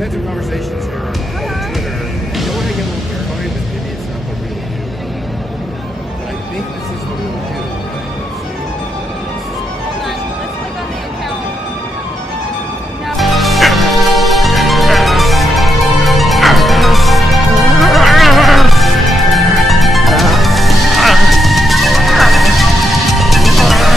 we've had some conversations here on Twitter. I don't I get a little terrified, maybe it's not the real you. But I think this is the real you.